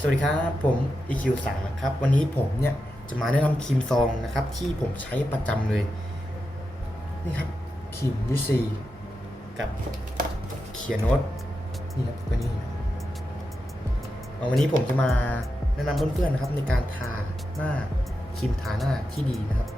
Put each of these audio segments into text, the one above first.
สวัสดีครับผม EQ สังนะครับ วันนี้ผมเนี่ยจะมาแนะนำครีมซองนะครับ ที่ผมใช้ประจำเลย นี่ครับครีมวิซีกับเขียนโน้ตนี่นะตัวนี้นะเอาวันนี้ผมจะมาแนะนำเพื่อนๆนะครับ ในการทาหน้าครีมทาหน้าที่ดีนะครับ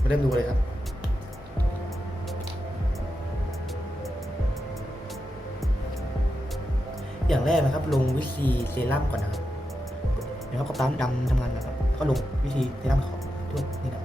มาเริ่มดูเลยครับ อย่างแรกนะครับ ลงวิธีเซรั่มก่อนนะครับเดี๋ยวเขาก็ปั๊มดำทำงานนะครับก็ลงวิธีเซรั่มขอด้วยนี่นะ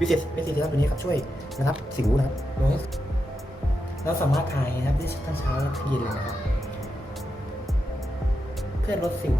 วิธีวิธีเซรั่มตัวนี้ครับช่วยนะครับสิวนะครับลงแล้วสามารถทายนะครับได้ทั้งเช้าและเย็นเลยนะครับเพื่อลดสิว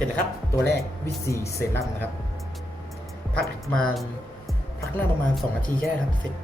เสร็จแล้วครับ ตัวแรกวิซีเซรั่มนะครับ พักประมาณพักหน้าประมาณ 2 นาทีแค่ครับเสร็จ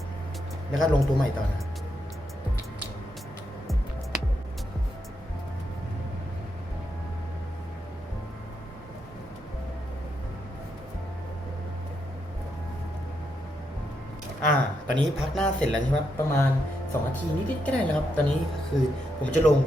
แล้วก็ลงตัวใหม่ต่อนะอ่า ตอนนี้พักหน้าเสร็จแล้วใช่ไหมครับประมาณ2นาทีนิดๆก็ได้แล้วครับ ตอนนี้คือผมจะลง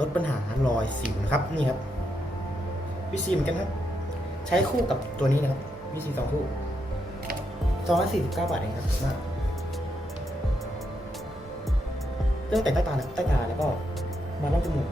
ลดปัญหารอยสิวนะครับ นี่ครับ วิซีเหมือนกันครับ ใช้คู่กับตัวนี้นะครับวิซีสองคู่สองร้อยสี่สิบเก้าบาทเองครับนะเรื่องแต่งใต้ตานะใต้ตาแล้วก็มาล่องจมูก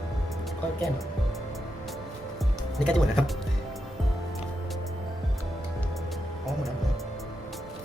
ก็แก้มนี่กล้จะหมดนะครับอ๋อหมดแล้วนะ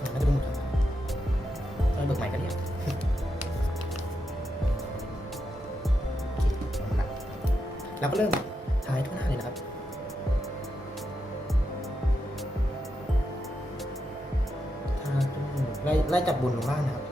อ่าจะเป็นหมดแล้วเราเบิกใหม่กันเนี่ยโอเคเอาละเราก็เริ่ม ไล่ไล่จากบนลงล่างนะครับ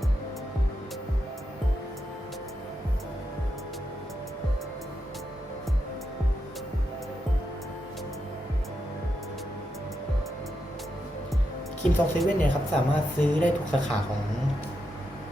ครีมซองเซเว่นเนี่ยครับสามารถซื้อได้ทุกสาขาของ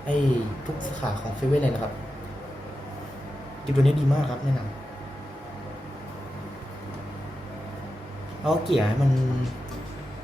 ไอ้ทุกสาขาของเซเว่นเลยนะครับครีมตัวนี้ดีมากครับแนะนำเอาเกี่ยให้มัน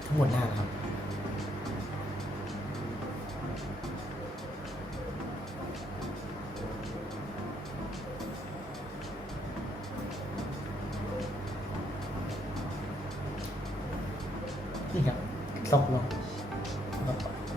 ทั้งหมดหน้าครับ นี่ครับซอกลงแล้วก็ไป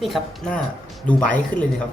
นี่ครับ หน้าดูไบขึ้นเลยนะครับ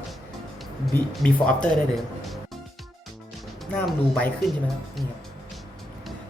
before after ได้เลย หน้ามันดูไบขึ้นใช่ไหมครับ นี่ครับ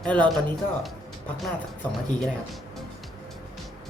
แล้วเราตอนนี้ก็พักหน้าสักสองนาทีก็ได้ครับ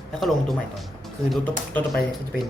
แล้วก็ลงตัวใหม่ต่อนครับ คือตัวตัวต่อไปก็จะเป็น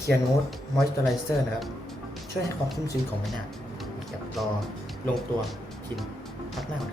Clear Note Moisturizer นะครับ ช่วยให้ความชุ่มชื้นของใบหน้าครับรอลงตัวกินพักหน้าก่อน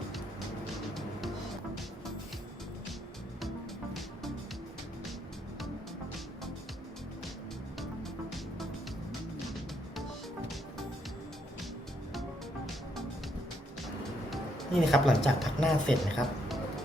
นี่นะครับหลังจากพักหน้าเสร็จนะครับ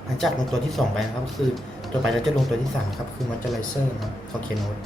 หลังจากลงตัวที่ 2 ไปนะครับ คือตัวไปเราจะลงตัวที่3ครับคือ Moisturizer นะครับของ Clear Note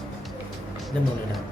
เริ่มลงเลยนะ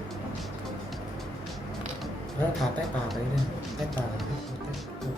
แล้วทาใต้ตาไปเรื่อยใต้ตาใต้ตา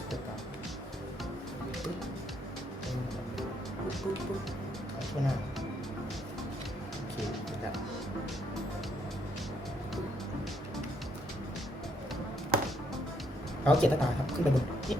ใต้ตาปึ๊บปึ๊บปึ๊บปึ๊บเอาทั่วหน้าโอเคเส เราเกลี่ยใต้ตาครับขึ้นไปบนนี่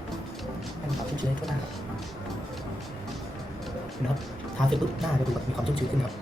ให้มันความชุ่มชื้นให้ทั่วหน้าครับนะครับทาเสร็จปุ๊บหน้าจะดูแบบมีความชุ่มชื้นขึ้นครับ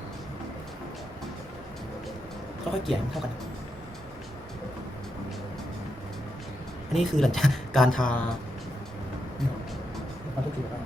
ค่อยๆเกลี่ยให้มันเข้ากัน อันนี้คือหลังจากการทาความทุกข์อยู่แล้ว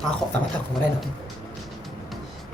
ทาขอบสามารถทาขอบมาได้นะ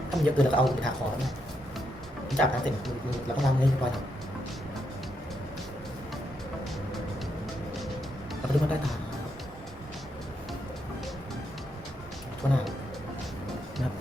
ถ้ามันเยอะเกินเราก็เอาไปทาคอแล้วนะ จากนั้นเสร็จเราก็ล้างมือให้เรียบร้อยครับแล้วก็ดูมันใต้ตาครับทั่วหน้านะครับ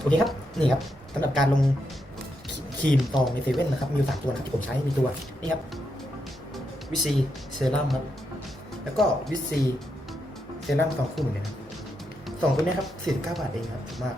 โอเคครับ นี่ครับสำหรับการลงครีมซองในเซเว่นนะครับ มีสามตัวนะครับที่ผมใช้มีตัว นี่ครับวิซีเซรั่มครับ แล้วก็วิซี เซรั่มสองคู่เหมือนกันครับสองตัวเนี้ครับสี่สิบเก้าบาทเองครับถูกมาก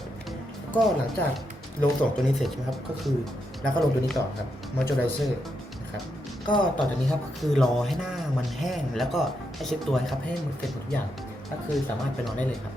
แล้วก็หลังจากลงสองตัวนี้เสร็จใช่ไหมครับ ก็คือแล้วก็ลงตัวนี้ต่อครับมอยเจอไรเซอร์นะครับ ก็ต่อจากนี้ครับคือรอให้หน้ามันแห้ง แล้วก็ให้เช็ดตัวครับให้มันเสร็จหมดทุกอย่าง ก็คือสามารถไปนอนได้เลยครับ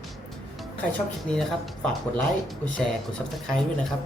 ใครชอบคลิปนี้นะครับ ฝากกดไลค์ กดแชร์ กด subscribe ด้วยนะครับ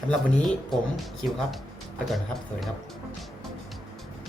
สำหรับวันนี้ผมคิวครับ ไปก่อนนะครับ สวัสดีครับ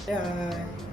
บ๊ายบาย